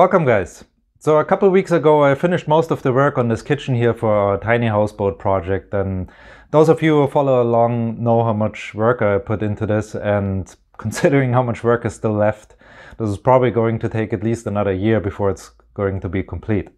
Welcome guys! So a couple weeks ago I finished most of the work on this kitchen here for our tiny houseboat project and those of you who follow along know how much work I put into this and considering how much work is still left, this is probably going to take at least another year before it's going to be complete.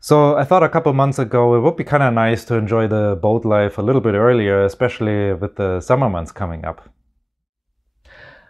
So I thought a couple months ago it would be kind of nice to enjoy the boat life a little bit earlier, especially with the summer months coming up.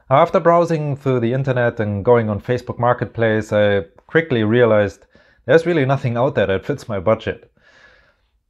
After browsing through the internet and going on Facebook Marketplace, I quickly realized there's really nothing out there that fits my budget.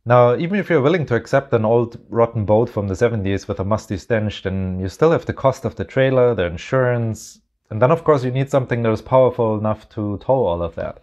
Now, even if you're willing to accept an old rotten boat from the 70s with a musty stench, then you still have the cost of the trailer, the insurance, and then of course you need something that is powerful enough to tow all of that.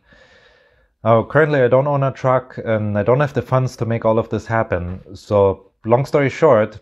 Now, currently I don't own a truck and I don't have the funds to make all of this happen. So, long story short,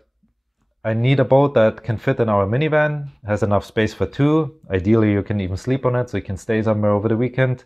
I need a boat that can fit in our minivan, has enough space for two. Ideally, you can even sleep on it so you can stay somewhere over the weekend.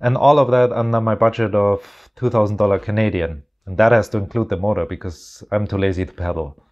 And all of that under my budget of $2,000 Canadian. And that has to include the motor because I'm too lazy to pedal.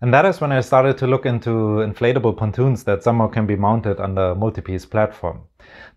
And that is when I started to look into inflatable pontoons that somehow can be mounted on the multi-piece platform.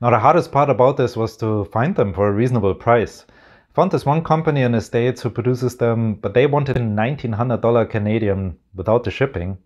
Now the hardest part about this was to find them for a reasonable price. Found this one company in the States who produces them, but they wanted $1,900 Canadian without the shipping.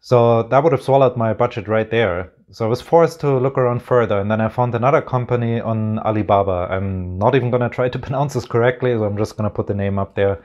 So that would have swallowed my budget right there. So I was forced to look around further and then I found another company on Alibaba. I'm not even going to try to pronounce this correctly, so I'm just going to put the name up there.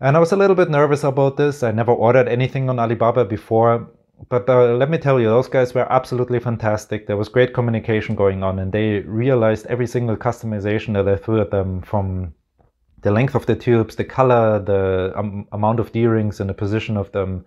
And I was a little bit nervous about this. I never ordered anything on Alibaba before. But uh, let me tell you, those guys were absolutely fantastic. There was great communication going on, and they realized every single customization that I threw at them from the length of the tubes, the color, the um, amount of D-rings and the position of them,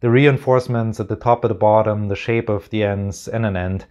the reinforcements at the top and the bottom, the shape of the ends and an end.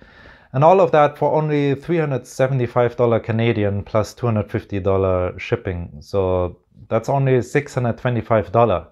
And all of that for only $375 Canadian plus $250 shipping. So that's only $625.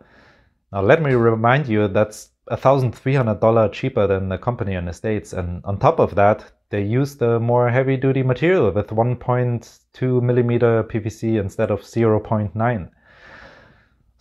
Now let me remind you that's $1,300 cheaper than the company in the States. And on top of that, they use the more heavy duty material with 1.2 millimeter PVC instead of 0.9.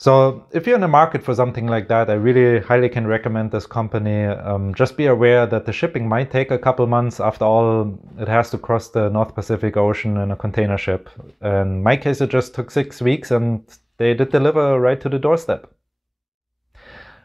So if you're in the market for something like that, I really highly can recommend this company. Um, just be aware that the shipping might take a couple months. After all, it has to cross the North Pacific Ocean in a container ship. In my case, it just took six weeks and they did deliver right to the doorstep.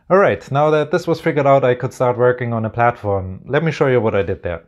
Alright, now that this was figured out, I could start working on a platform. Let me show you what I did there.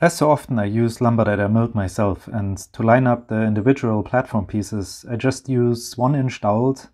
As so often I use lumber that I milled myself and to line up the individual platform pieces I just use 1 inch dowels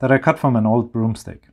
that I cut from an old broomstick.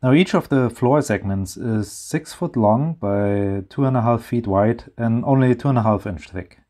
Now each of the floor segments is 6 foot long by 2.5 feet wide and only 2.5 inch thick.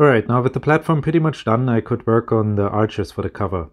Alright, now with the platform pretty much done, I could work on the arches for the cover.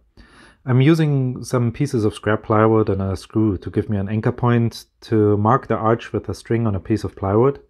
I'm using some pieces of scrap plywood and a screw to give me an anchor point to mark the arch with a string on a piece of plywood.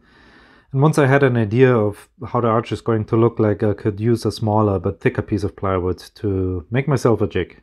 And once I had an idea of how the arch is going to look like, I could use a smaller but thicker piece of plywood to make myself a jig.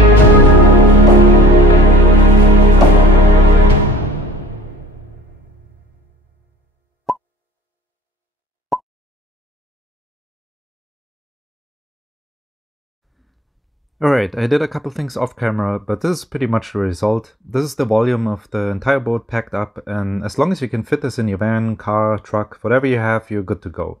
Alright, I did a couple things off camera, but this is pretty much the result. This is the volume of the entire boat packed up, and as long as you can fit this in your van, car, truck, whatever you have, you're good to go.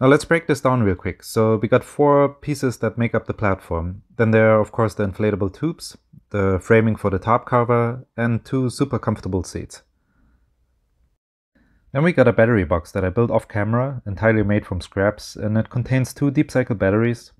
Now let's break this down real quick. So we got four pieces that make up the platform. Then there are of course the inflatable tubes, the framing for the top cover, and two super comfortable seats. Then we got a battery box that I built off camera, entirely made from scraps, and it contains two deep cycle batteries,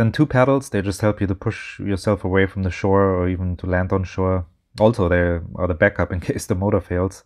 then two paddles, they just help you to push yourself away from the shore or even to land on shore. Also, they are the backup in case the motor fails.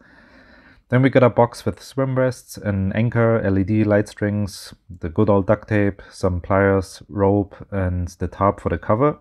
Then we got a box with swim rests, an anchor, LED light strings, the good old duct tape, some pliers, rope, and the tarp for the cover.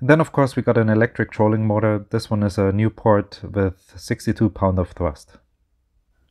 And then of course we got an electric trolling motor. This one is a Newport with 62 pound of thrust.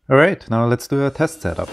Alright, now let's do a test setup.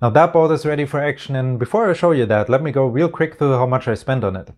Now that boat is ready for action and before I show you that, let me go real quick through how much I spent on it.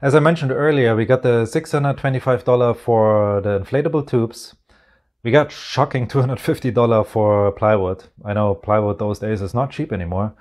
As I mentioned earlier, we got the $625 for the inflatable tubes, We got shocking $250 for plywood. I know plywood those days is not cheap anymore.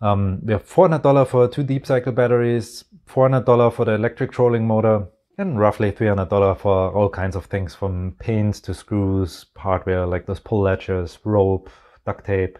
Um, we have $400 for two deep cycle batteries, $400 for the electric trolling motor, and roughly $300 for all kinds of things from paints to screws, hardware like those pull latches, rope, duct tape,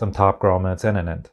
some top grommets, and an end.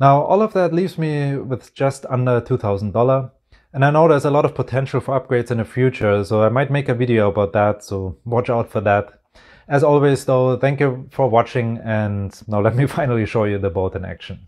Now, all of that leaves me with just under $2,000. And I know there's a lot of potential for upgrades in the future, so I might make a video about that, so watch out for that. As always though, thank you for watching and now let me finally show you the boat in action.